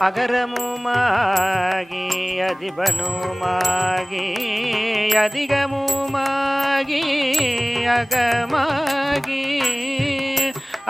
அகரமுமாகி அதிபனுமாகி அதிகமுமாகி அகமாகி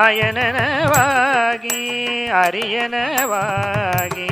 அயனனவாகி அரியனவாகி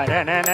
அரணனவாகி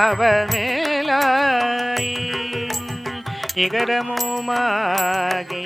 அவர் மேலாய் இகரமுமாகி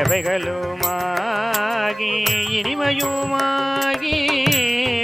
எவைகளுமாகி இனிமையுமாகி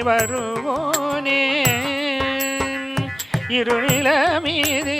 வருவோனே. இருநில மீது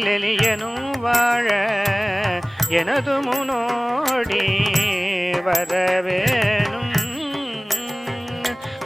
லெலியனும் வாழ எனது முனோடி வரவேணும்.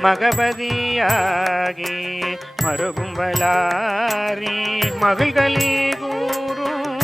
மகபதியாகி மறுகும்பலாரி மகள்களே கூறும்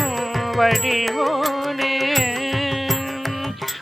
வடிவோனே.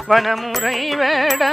வனமுறை வேட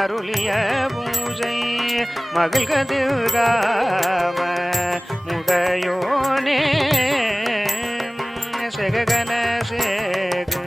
அருளிய பூஜை மகள் கதிர்காம முடையோனே. செககன சேகு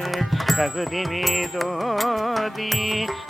தகுதி மீதோதி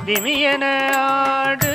திமியன ஆடு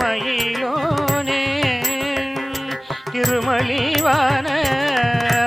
மயிலோனே. திருமலிவான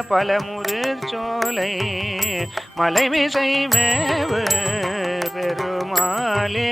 பலமுதிர் சோலை மலைமிசை மேவு বলে